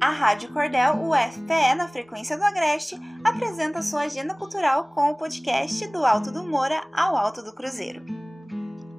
A Rádio Cordel UFPE, na frequência do Agreste, apresenta sua agenda cultural com o podcast Do Alto do Moura ao Alto do Cruzeiro.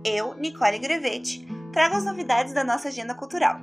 Eu, Nicole Grevete, trago as novidades da nossa agenda cultural.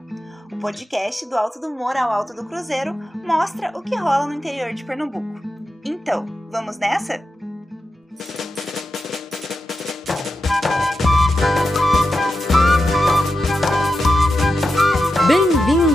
O podcast Do Alto do Moura ao Alto do Cruzeiro mostra o que rola no interior de Pernambuco. Então, vamos nessa?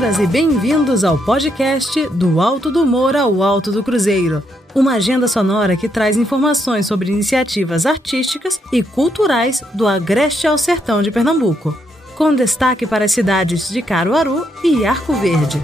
Bem-vindas e bem-vindos ao podcast Do Alto do Moura ao Alto do Cruzeiro. Uma agenda sonora que traz informações sobre iniciativas artísticas e culturais do Agreste ao Sertão de Pernambuco, com destaque para as cidades de Caruaru e Arco Verde.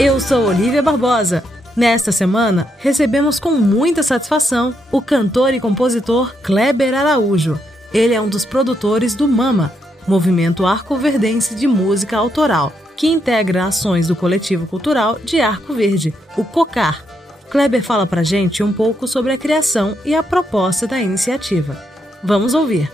Eu sou Olivia Barbosa. Nesta semana, recebemos com muita satisfação o cantor e compositor Kleber Araújo. Ele é um dos produtores do Mama, movimento arco-verdense de música autoral, que integra ações do coletivo cultural de Arco Verde, o COCAR. Kleber fala pra gente um pouco sobre a criação e a proposta da iniciativa. Vamos ouvir.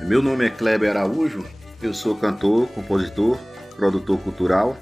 Meu nome é Kleber Araújo, eu sou cantor, compositor, produtor cultural,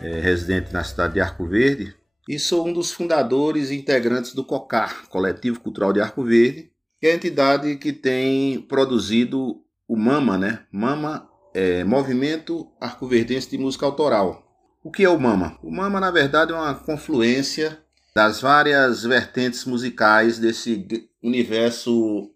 é, residente na cidade de Arco Verde e sou um dos fundadores e integrantes do COCAR, Coletivo Cultural de Arco Verde, que é a entidade que tem produzido o MAMA, né? MAMA é Movimento Arcoverdense de Música Autoral. O que é o MAMA? O MAMA, na verdade, é uma confluência das várias vertentes musicais desse universo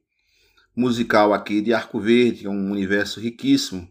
musical aqui de Arco Verde, que é um universo riquíssimo.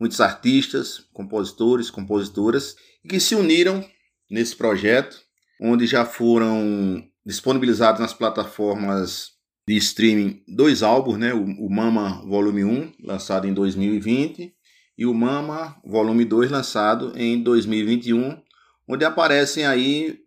Muitos artistas, compositores, compositoras, que se uniram nesse projeto, onde já foram disponibilizados nas plataformas de streaming dois álbuns, né? O, Mama Volume 1, lançado em 2020, e o Mama Volume 2, lançado em 2021, onde aparecem aí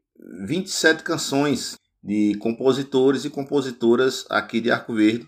27 canções de compositores e compositoras aqui de Arco Verde,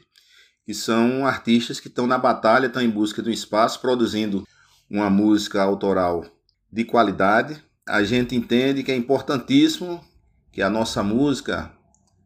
que são artistas que estão na batalha, estão em busca um espaço, produzindo uma música autoral de qualidade. A gente entende que é importantíssimo que a nossa música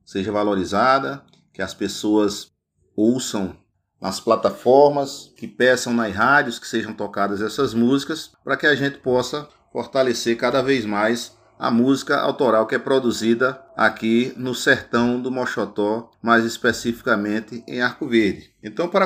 seja valorizada, que as pessoas ouçam nas plataformas, que peçam nas rádios que sejam tocadas essas músicas, para que a gente possa fortalecer cada vez mais a música autoral que é produzida aqui no sertão do Mochotó, mais especificamente em Arco Verde. Então, para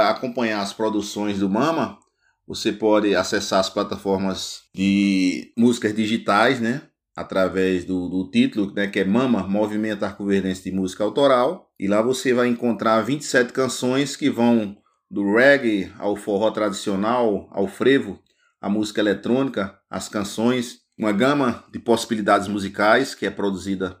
acompanhar as produções do Mama, você pode acessar as plataformas de músicas digitais, né? Através do, do título, né, que é Mama, Movimento Arco-Verdense de Música Autoral. E lá você vai encontrar 27 canções que vão do reggae ao forró tradicional, ao frevo, a música eletrônica, as canções, uma gama de possibilidades musicais que é produzida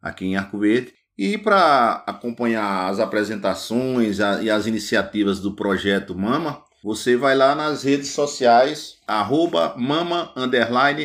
aqui em Arco Verde. E para acompanhar as apresentações e as iniciativas do projeto Mama, você vai lá nas redes sociais, arroba mama,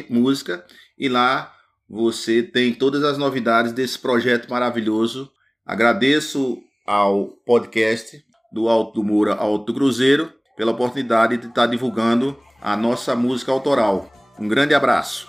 música, e lá você tem todas as novidades desse projeto maravilhoso. Agradeço ao podcast do Alto do Moura Alto do Cruzeiro pela oportunidade de estar divulgando a nossa música autoral. Um grande abraço.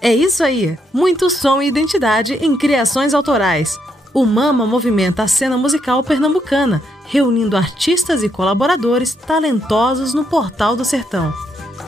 É isso aí! Muito som e identidade em criações autorais. O Mama movimenta a cena musical pernambucana, reunindo artistas e colaboradores talentosos no Portal do Sertão.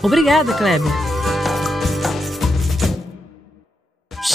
Obrigada, Kleber!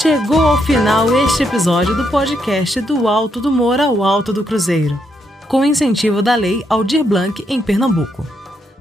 Chegou ao final este episódio do podcast do Alto do Moura ao Alto do Cruzeiro, com incentivo da Lei Aldir Blanc em Pernambuco.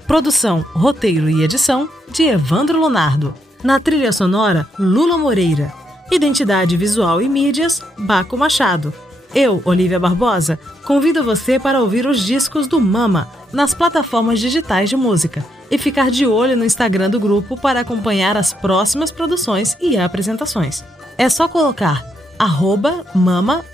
Produção, roteiro e edição de Evandro Leonardo. Na trilha sonora, Lula Moreira. Identidade visual e mídias, Baco Machado. Eu, Olivia Barbosa, convido você para ouvir os discos do Mama nas plataformas digitais de música e ficar de olho no Instagram do grupo para acompanhar as próximas produções e apresentações. É só colocar arroba mama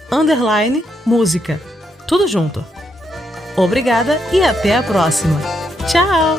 underline música. Tudo junto. Obrigada e até a próxima. Tchau!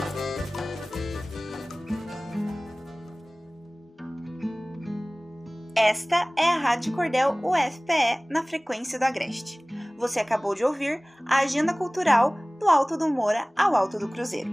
Esta é a Rádio Cordel UFPE na frequência do Agreste. Você acabou de ouvir a agenda cultural do Alto do Moura ao Alto do Cruzeiro.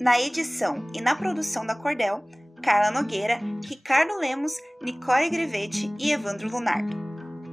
Na edição e na produção da Cordel, Carla Nogueira, Ricardo Lemos, Nicole Grevete e Evandro Lunardo.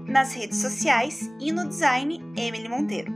Nas redes sociais e no design, Emily Monteiro.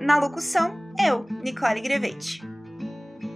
Na locução, eu, Nicole Grevete.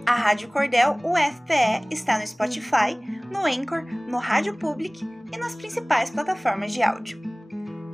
A Rádio Cordel UFPE está no Spotify, no Anchor, no Rádio Public e nas principais plataformas de áudio.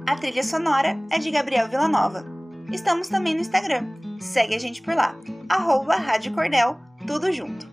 A trilha sonora é de Gabriel Villanova. Estamos também no Instagram. Segue a gente por lá, arroba Rádio Cordel, tudo junto.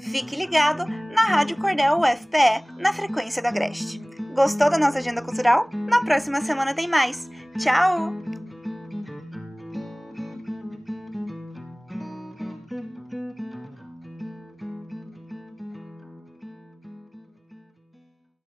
Fique ligado na Rádio Cordel UFPE, na frequência da Agreste. Gostou da nossa agenda cultural? Na próxima semana tem mais. Tchau!